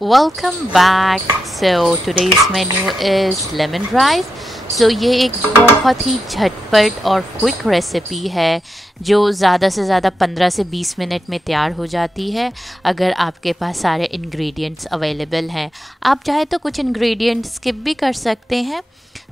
Welcome back so today's menu is lemon rice so ये एक बहुत ही झटपट और क्विक रेसिपी है जो ज़्यादा से ज़्यादा 15 से 20 मिनट में तैयार हो जाती है अगर आपके पास सारे इंग्रेडिएंट्स अवेलेबल हैं। आप चाहे तो कुछ इंग्रेडिएंट्स स्किप भी कर सकते हैं।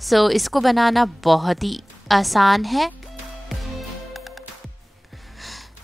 सो so, इसको बनाना बहुत ही आसान है।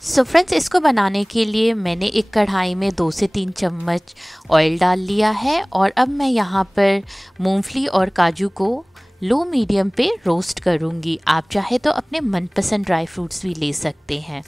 सो so फ्रेंड्स इसको बनाने के लिए मैंने एक कढ़ाई में दो से तीन चम्मच ऑयल डाल लिया है और अब मैं यहाँ पर मूंगफली और काजू को लो मीडियम पे रोस्ट करूँगी। आप चाहे तो अपने मनपसंद ड्राई फ्रूट्स भी ले सकते हैं।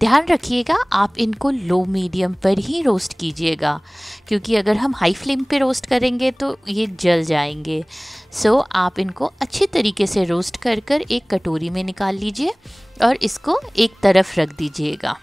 ध्यान रखिएगा आप इनको लो मीडियम पर ही रोस्ट कीजिएगा क्योंकि अगर हम हाई फ्लेम पे रोस्ट करेंगे तो ये जल जाएँगे। सो so, आप इनको अच्छी तरीके से रोस्ट कर कर एक कटोरी में निकाल लीजिए और इसको एक तरफ़ रख दीजिएगा।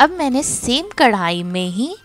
अब मैंने सेम कढ़ाई में ही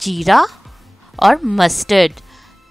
जीरा और मस्टर्ड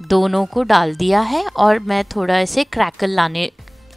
दोनों को डाल दिया है और मैं थोड़ा इसे क्रैकल लाने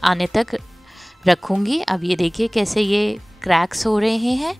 आने तक रखूँगी। अब ये देखिए कैसे ये क्रैक्स हो रहे हैं।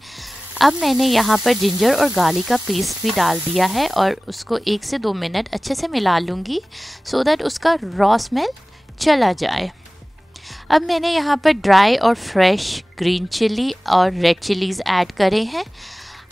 अब मैंने यहाँ पर जिंजर और गाली का पेस्ट भी डाल दिया है और उसको एक से दो मिनट अच्छे से मिला लूँगी सो दैट उसका रॉ स्मेल चला जाए। अब मैंने यहाँ पर ड्राई और फ्रेश ग्रीन चिली और रेड चिलीज़ ऐड करे हैं।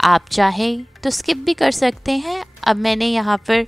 आप चाहें तो स्किप भी कर सकते हैं। अब मैंने यहाँ पर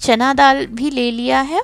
चना दाल भी ले लिया है।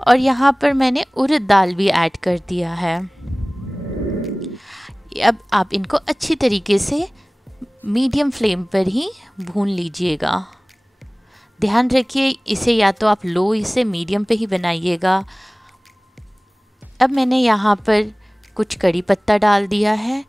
और यहाँ पर मैंने उड़द दाल भी ऐड कर दिया है। अब आप इनको अच्छी तरीके से मीडियम फ्लेम पर ही भून लीजिएगा। ध्यान रखिए, इसे या तो आप लो इसे मीडियम पे ही बनाइएगा। अब मैंने यहाँ पर कुछ कड़ी पत्ता डाल दिया है।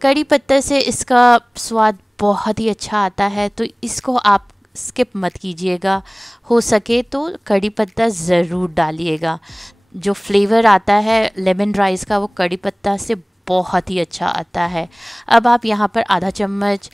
कड़ी पत्ता से इसका स्वाद बहुत ही अच्छा आता है तो इसको आप स्किप मत कीजिएगा। हो सके तो कड़ी पत्ता ज़रूर डालिएगा। जो फ्लेवर आता है लेमन राइस का, वो कड़ी पत्ता से बहुत ही अच्छा आता है। अब आप यहाँ पर आधा चम्मच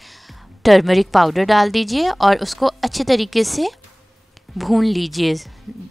टर्मरिक पाउडर डाल दीजिए और उसको अच्छे तरीके से भून लीजिए।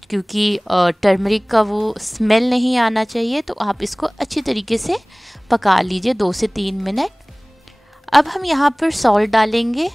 क्योंकि टर्मरिक का वो स्मेल नहीं आना चाहिए तो आप इसको अच्छी तरीके से पका लीजिए दो से तीन मिनट। अब हम यहाँ पर सॉल्ट डालेंगे।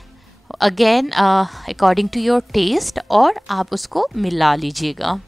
Again according to your taste और आप उसको मिला लीजिएगा।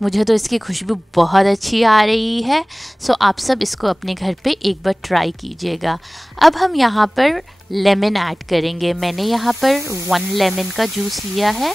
मुझे तो इसकी खुशबू बहुत अच्छी आ रही है। सो आप सब इसको अपने घर पे एक बार ट्राई कीजिएगा। अब हम यहाँ पर लेमन ऐड करेंगे। मैंने यहाँ पर वन लेमन का जूस लिया है।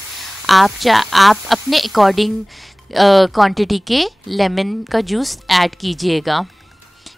आप चा, आप अपने अकॉर्डिंग क्वांटिटी के लेमन का जूस ऐड कीजिएगा।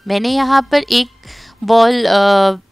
मैंने यहाँ पर एक बॉल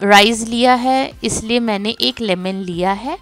राइस लिया है इसलिए मैंने एक लेमन लिया है।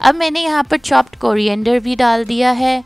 अब मैंने यहाँ पर चॉप्ड कोरिएंडर भी डाल दिया है।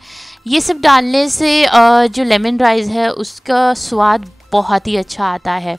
ये सब डालने से आ, जो लेमन राइस है उसका स्वाद बहुत ही अच्छा आता है।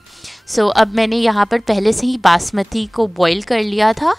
सो so, अब मैंने यहाँ पर पहले से ही बासमती को बॉईल कर लिया था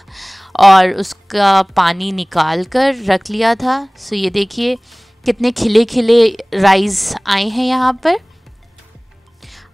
और उसका पानी निकाल कर रख लिया था। सो so, ये देखिए कितने खिले खिले राइस आए हैं यहाँ पर।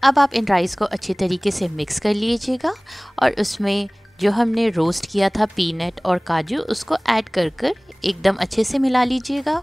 अब आप इन राइस को अच्छे तरीके से मिक्स कर लीजिएगा और उसमें जो हमने रोस्ट किया था पीनट और काजू, उसको ऐड कर कर एकदम अच्छे से मिला लीजिएगा।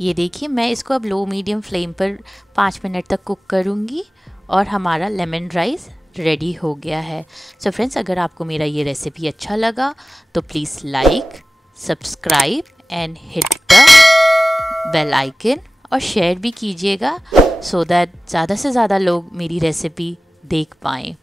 ये देखिए, मैं इसको अब लो मीडियम फ्लेम पर पाँच मिनट तक कुक करूँगी और हमारा लेमन राइस रेडी हो गया है। सो so फ्रेंड्स अगर आपको मेरा ये रेसिपी अच्छा लगा तो please like subscribe and hit the bell icon और शेयर भी कीजिएगा सो दैट ज़्यादा से ज़्यादा लोग मेरी रेसिपी देख पाएँ।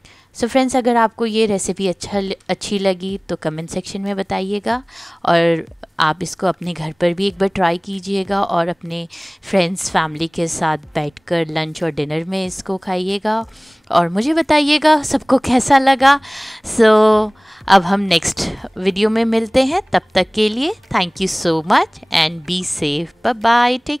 सो so फ्रेंड्स अगर आपको ये रेसिपी अच्छा अच्छी लगी तो कमेंट सेक्शन में बताइएगा और आप इसको अपने घर पर भी एक बार ट्राई कीजिएगा और अपने फ्रेंड्स फैमिली के साथ बैठकर लंच और डिनर में इसको खाइएगा और मुझे बताइएगा सबको कैसा लगा। सो so, अब हम नेक्स्ट वीडियो में मिलते हैं। तब तक के लिए thank you so much and be safe bye take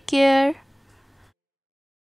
care